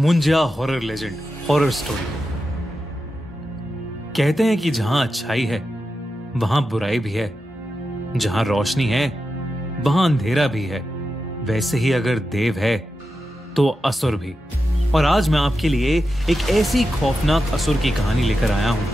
Munja horror legend horror story कहते हैं कि जहाँ अच्छाई है, वहाँ बुराई भी है। जहाँ रोशनी है, वहाँ अंधेरा भी है। वैसे ही अगर देव है तो असुर भी। और आज मैं आपके लिए एक ऐसी खौफनाक असुर की कहानी लेकर आया हूँ,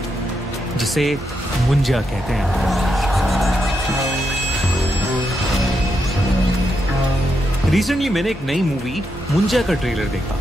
जिसे मुंजा कहते हैं। रिसेंटली मैंने एक नई मूवी मुंजा का ट्रेलर देखा।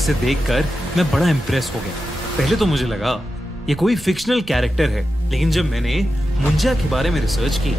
जिसे देखकर मैं बड़ा इंप्रेस हो गया। पहले तो मुझे लगा, ये कोई फिक्शनल कैरेक्टर है, लेकिन जब मैंने मुंजा के बारे में रिसर्च की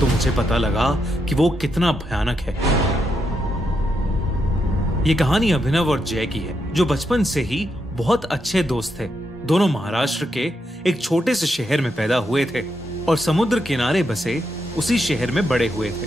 तो मुझे पता लगा कि वो कितना भयानक है। ये कहानी अभिनव और जय की है, जो बचपन से ही बहुत अच्छे दोस्त थे। दोनों महाराष्ट्र के एक छोटे से शहर में पैदा हुए थे और समुद्र किनारे बसे उसी शहर में बड़े हुए थे।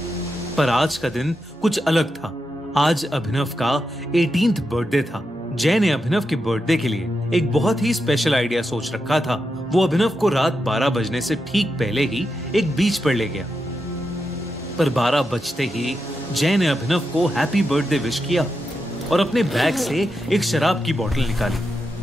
पर आज का दिन कुछ अलग था। आज अभिनव का एटीन बर्थडे था। जय ने अभिनव के बर्थडे के लिए एक बहुत ही स्पेशल आइडिया सोच रखा था। वो अभिनव को रात 12 बजने से ठीक पहले ही एक बीच पर ले गया। पर 12 बजते ही जय ने अभिनव को हैप्पी बर्थडे विश किया और अपने बैग से एक शराब की बोतल निकाली।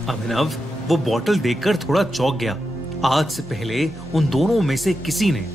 अभिनव, वो बोतल देखकर थोड़ा चौंक गया। आज से पहले उन दोनों में से किसी ने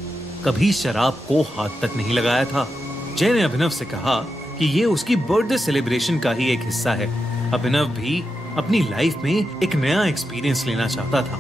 कभी शराब को हाथ तक नहीं लगाया था। जय ने अभिनव से कहा कि ये उसकी बर्थडे सेलिब्रेशन का ही एक हिस्सा है। अभिनव भी अपनी लाइफ में एक नया एक्सपीरियंस लेना चाहता था।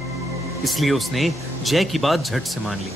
इसलिए उसने जय की बात झट से मान ली।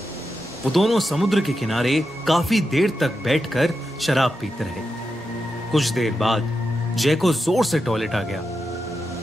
वो दोनों समुद्र के किनारे काफ़ी देर तक बैठकर शराब पीते रहे। कुछ देर बाद जय को ज़ोर से टॉयलेट आ गया।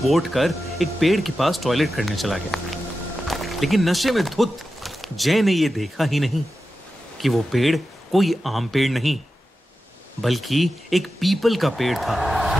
वो उठकर एक पेड़ के पास टॉयलेट करने चला गया। लेकिन नशे में धुत जय ने यह देखा ही नहीं कि वो पेड़ कोई आम पेड़ नहीं, बल्कि एक पीपल का पेड़ था।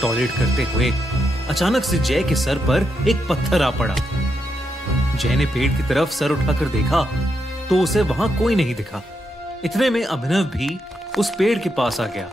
टॉयलेट करते हुए अचानक से जय के सर पर एक पत्थर आ पड़ा। जय ने पेड़ की तरफ़ सर उठाकर देखा तो उसे वहाँ कोई नहीं दिखा। इतने में अभिनव भी उस पेड़ के पास आ गया।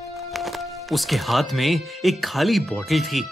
उसके हाथ में एक खाली बोतल थी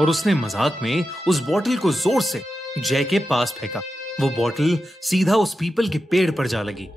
और उसने मज़ाक में उस बोतल को ज़ोर से जय के पास फेंका। वो बोतल सीधा उस पीपल के पेड़ पर जा लगी।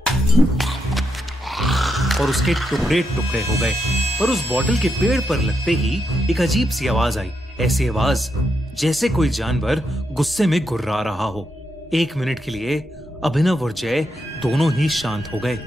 और उसके टुकड़े टुकड़े हो गए। पर उस बोतल के पेड़ पर लगते ही एक अजीब सी आवाज़ आई। ऐसी आवाज़ जैसे कोई जानवर गुस्से में गुर्रा रहा हो। एक मिनट के लिए अभिनव और जय दोनों ही शांत हो गए।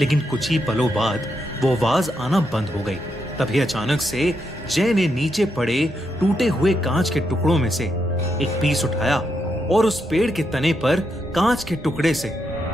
लेकिन कुछ ही पलों बाद वो आवाज़ आना बंद हो गई। तभी अचानक से जय ने नीचे पड़े टूटे हुए कांच के टुकड़ों में से एक पीस उठाया और उस पेड़ के तने पर कांच के टुकड़े से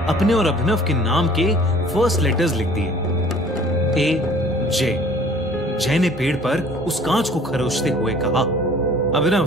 अपने और अभिनव के नाम के फ़र्स्ट लेटर्स लिख दिए ए जे जय ने पेड़ पर उस कांच को खरोचते हुए कहा, अभिनव,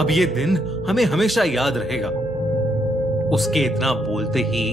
अब ये दिन हमें हमेशा याद रहेगा। उसके इतना बोलते ही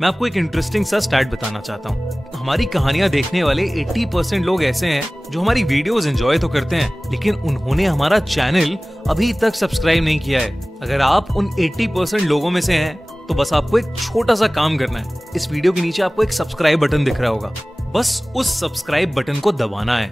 मैं आपको एक इंटरेस्टिंग सा स्टैट बताना चाहता हूँ। हमारी कहानियाँ देखने वाले 80 परसेंट लोग ऐसे हैं जो हमारी वीडियोस एंजॉय तो करते हैं, लेकिन उन्होंने हमारा चैनल अभी तक सब्सक्राइब नहीं किया है। अगर आप उन 80 परसेंट लोगों में से हैं तो बस आपको एक छोटा सा काम करना है। इस वीडियो के नीचे आपको एक सब्सक्राइब बटन दिख रहा होगा। बस उस सब्सक्राइब बटन को दबाना है।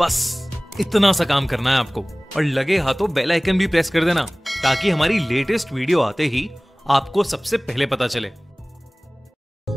बस, इतना सा काम करना है आपको। और लगे हाथों बेल आइकन भी प्रेस कर देना, ताकि हमारी लेटेस्ट वीडियो आते ही आपको सबसे पहले पता चले।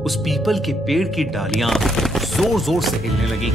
उस पीपल के पेड़ की डालियाँ ज़ोर ज़ोर से हिलने लगी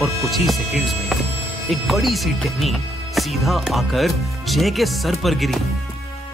और कुछ ही सेकंड्स में एक बड़ी सी टहनी सीधा आकर जय के सर पर गिरी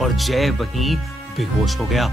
और जय वहीं बेहोश हो गया।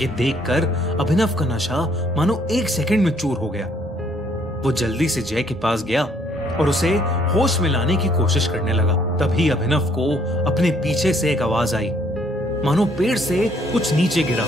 ये देखकर अभिनव का नशा मानो एक सेकंड में चूर हो गया। वो जल्दी से जय के पास गया और उसे होश में लाने की कोशिश करने लगा। तभी अभिनव को अपने पीछे से एक आवाज़ आई। मानो पेड़ से कुछ नीचे गिरा।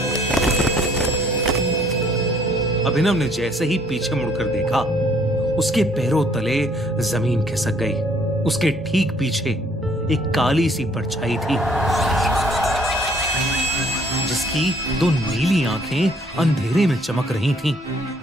अभिनव ने जैसे ही पीछे मुड़कर देखा, उसके पैरों तले ज़मीन खिसक गई उसके ठीक पीछे एक काली सी परछाई थी, जिसकी दो नीली आँखें अंधेरे में चमक रही थीं।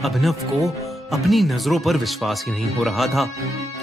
अभिनव को अपनी नज़रों पर विश्वास ही नहीं हो रहा था।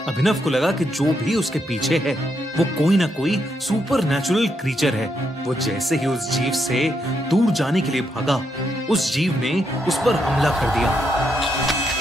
अभिनव को लगा कि जो भी उसके पीछे है, वो कोई ना कोई सुपर नेचुरल क्रीचर है। वो जैसे ही उस जीव से दूर जाने के लिए भागा, उस जीव ने उस पर हमला कर दिया।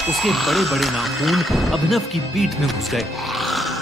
उसके बड़े बड़े नाखून अभिनव की पीठ में घुस गए।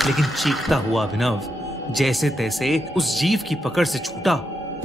लेकिन चीखता हुआ अभिनव जैसे तैसे उस जीव की पकड़ से छूटा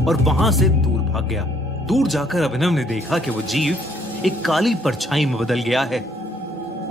और वहाँ से दूर भाग गया। दूर जाकर अभिनव ने देखा कि वो जीव एक काली परछाई में बदल गया है।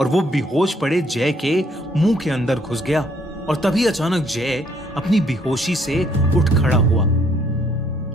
और वो बेहोश पड़े जय के मुँह के अंदर घुस गया और तभी अचानक जय अपनी बेहोशी से उठ खड़ा हुआ।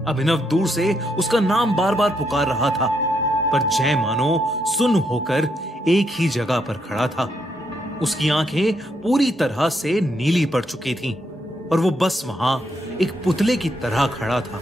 अभिनव दूर से उसका नाम बार बार पुकार रहा था, पर जय मानो सुन होकर एक ही जगह पर खड़ा था। उसकी आँखें पूरी तरह से नीली पड़ चुकी थीं और वो बस वहाँ एक पुतले की तरह खड़ा था।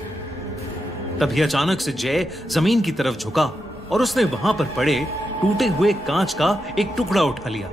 तभी अचानक से जय ज़मीन की तरफ़ झुका और उसने वहाँ पर पड़े टूटे हुए कांच का एक टुकड़ा उठा लिया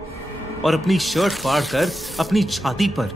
और अपनी शर्ट फाड़ कर अपनी छाती पर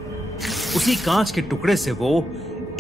उसी कांच के टुकड़े से वो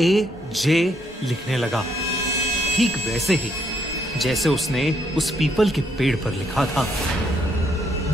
ए, जे लिखने लगा। ठीक वैसे ही, जैसे उसने उस पीपल के पेड़ पर लिखा था।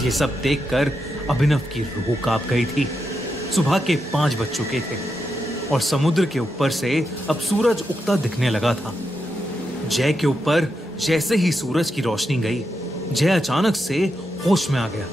ये सब देखकर अभिनव की रूह काँप गई थी। सुबह के पाँच बज चुके थे और समुद्र के ऊपर से अब सूरज उगता दिखने लगा था। जय के ऊपर जैसे ही सूरज की रोशनी गई जय अचानक से होश में आ गया।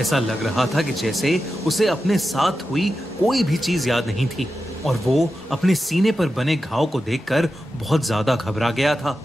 ऐसा लग रहा था कि जैसे उसे अपने साथ हुई कोई भी चीज़ याद नहीं थी, और वो अपने सीने पर बने घाव को देखकर बहुत ज़्यादा घबरा गया था।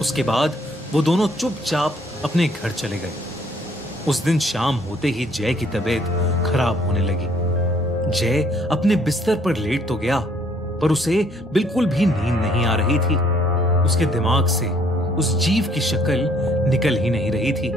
उसके बाद वो दोनों चुपचाप अपने घर चले गए। उस दिन शाम होते ही जय की तबीयत खराब होने लगी। जय अपने बिस्तर पर लेट तो गया, पर उसे बिल्कुल भी नींद नहीं आ रही थी। उसके दिमाग से उस जीव की शक्ल निकल ही नहीं रही थी।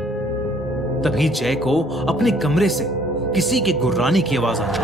तभी जय को अपने कमरे से किसी के गुर्राने की आवाज़ आती।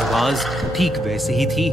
आवाज़ ठीक वैसे ही थी,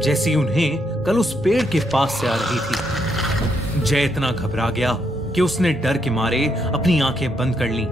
जैसी उन्हें कल उस पेड़ के पास से आ रही थी। जय इतना घबरा गया कि उसने डर के मारे अपनी आँखें बंद कर ली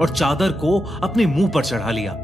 और चादर को अपने मुँह पर चढ़ा लिया।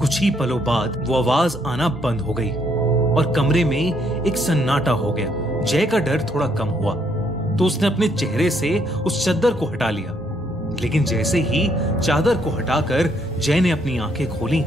कुछ ही पलों बाद वो आवाज़ आना बंद हो गई और कमरे में एक सन्नाटा हो गया। जय का डर थोड़ा कम हुआ। तो उसने अपने चेहरे से उस चादर को हटा लिया। लेकिन जैसे ही चादर को हटाकर जय ने अपनी आँखें खोली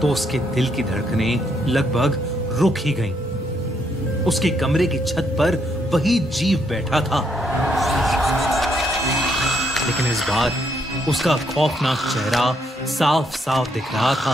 तो उसके दिल की धड़कने लगभग रुक ही गईं। उसके कमरे की छत पर वही जीव बैठा था। लेकिन इस बार उसका खौफनाक चेहरा साफ़ साफ़ दिख रहा था।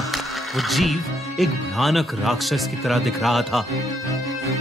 वो जीव एक भयानक राक्षस की तरह दिख रहा था।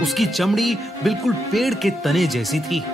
उसकी चमड़ी बिल्कुल पेड़ के तने जैसी थी।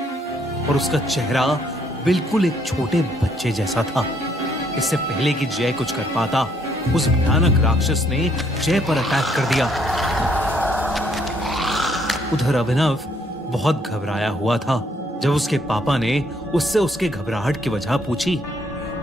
और उसका चेहरा बिल्कुल एक छोटे बच्चे जैसा था। इससे पहले कि जय कुछ कर पाता, उस भयानक राक्षस ने जय पर अटैक कर दिया। उधर अभिनव बहुत घबराया हुआ था। जब उसके पापा ने उससे उसके घबराहट की वजह पूछी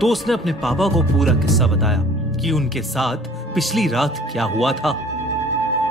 तो उसने अपने पापा को पूरा किस्सा बताया कि उनके साथ पिछली रात क्या हुआ था।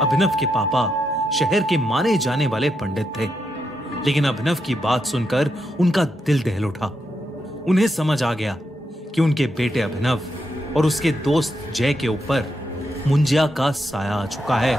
अभिनव के पापा शहर के माने जाने वाले पंडित थे। लेकिन अभिनव की बात सुनकर उनका दिल दहल उठा। उन्हें समझ आ गया कि उनके बेटे अभिनव और उसके दोस्त जय के ऊपर मुंजिया का साया आ चुका है।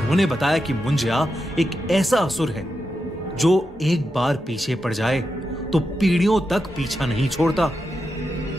उन्होंने बताया कि मुंजिया एक ऐसा असुर है जो एक बार पीछे पड़ जाए तो पीढ़ियों तक पीछा नहीं छोड़ता।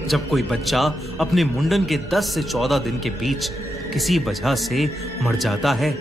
जब कोई बच्चा अपने मुंडन के 10 से 14 दिन के बीच किसी वजह से मर जाता है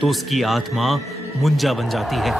तो उसकी आत्मा मुंजा बन जाती है।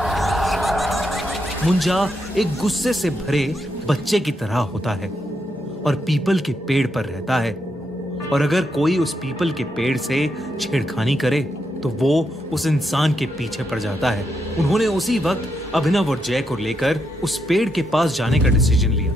मुंजा एक गुस्से से भरे बच्चे की तरह होता है और पीपल के पेड़ पर रहता है। और अगर कोई उस पीपल के पेड़ से छेड़खानी करे तो वो उस इंसान के पीछे पड़ जाता है। उन्होंने उसी वक्त अभिनव और जय को लेकर उस पेड़ के पास जाने का डिसीज़न लिया।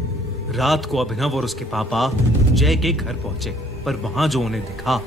रात को अभिनव और उसके पापा जय के घर पहुँचे, पर वहाँ जो उन्हें दिखा,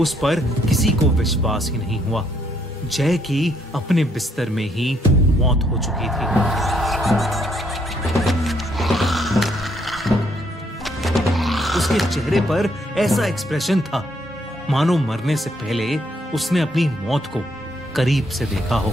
उस पर किसी को विश्वास ही नहीं हुआ। जय की अपने बिस्तर में ही मौत हो चुकी थी। उसके चेहरे पर ऐसा एक्सप्रेशन था, मानो मरने से पहले उसने अपनी मौत को करीब से देखा हो।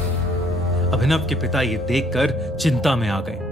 अभिनव के पिता ये देखकर चिंता में आ गए।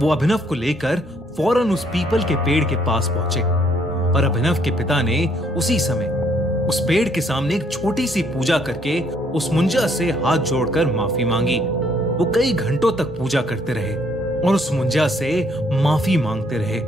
वो अभिनव को लेकर फ़ौरन उस पीपल के पेड़ के पास पहुँचे और अभिनव के पिता ने उसी समय उस पेड़ के सामने एक छोटी सी पूजा करके उस मुंजा से हाथ जोड़कर माफ़ी मांगी। वो कई घंटों तक पूजा करते रहे और उस मुंजा से माफ़ी मांगते रहे।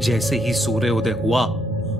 जैसे ही सूर्य उदय हुआ,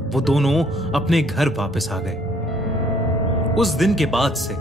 वो दोनों अपने घर वापस आ गए। उस दिन के बाद से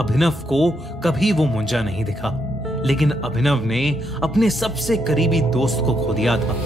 अभिनव को कभी वो मुंजा नहीं दिखा। लेकिन अभिनव ने अपने सबसे करीबी दोस्त को खो दिया था।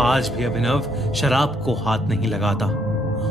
आज भी अभिनव शराब को हाथ नहीं लगाता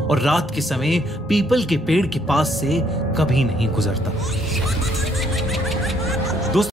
और रात के समय पीपल के पेड़ के पास से कभी नहीं गुजरता।